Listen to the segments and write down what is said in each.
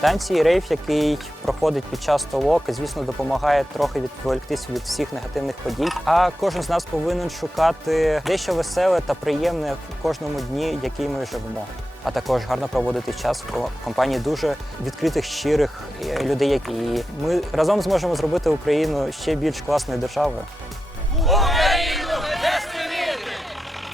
Танці рейв, який проходить під час толок, звісно, допомагає трохи відволіктись від всіх негативних подій. А кожен з нас повинен шукати дещо веселе та приємне в кожному дні, який ми живемо. А також гарно проводити час в компанії дуже відкритих, щирих е, людей, які ми разом зможемо зробити Україну ще більш класною державою.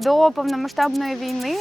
До повномасштабної війни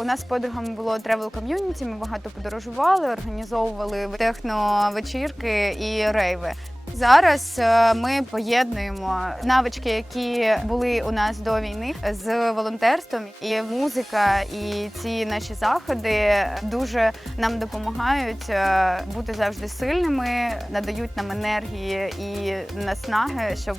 у нас з подругами було тревел ком'юніті. Ми багато подорожували, організовували техновечірки і рейви. Зараз е, ми поєднуємо навички, які були у нас до війни, з волонтерством. І музика, і ці наші заходи дуже нам допомагають е, бути завжди сильними, надають нам енергії і наснаги, щоб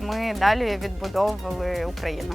ми далі відбудовували Україну.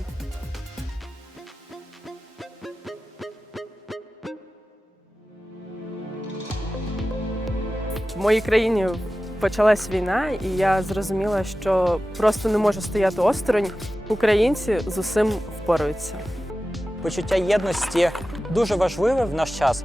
Моїй країні почалась війна, і я зрозуміла, що просто не можу стояти осторонь. Українці з усім впораються. Почуття єдності дуже важливе в наш час.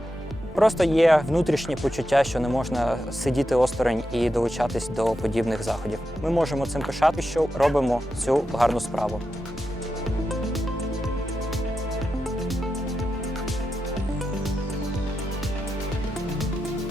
Просто є внутрішнє почуття, що не можна сидіти осторонь і долучатись до подібних заходів. Ми можемо цим пишати, що робимо цю гарну справу.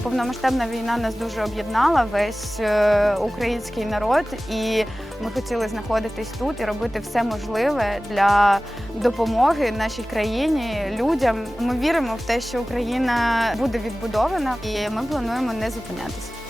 Повномасштабна війна нас дуже об'єднала весь е, український народ, і ми хотіли знаходитись тут і робити все можливе для допомоги нашій країні, людям. Ми віримо в те, що Україна буде відбудована, і ми плануємо не зупинятися.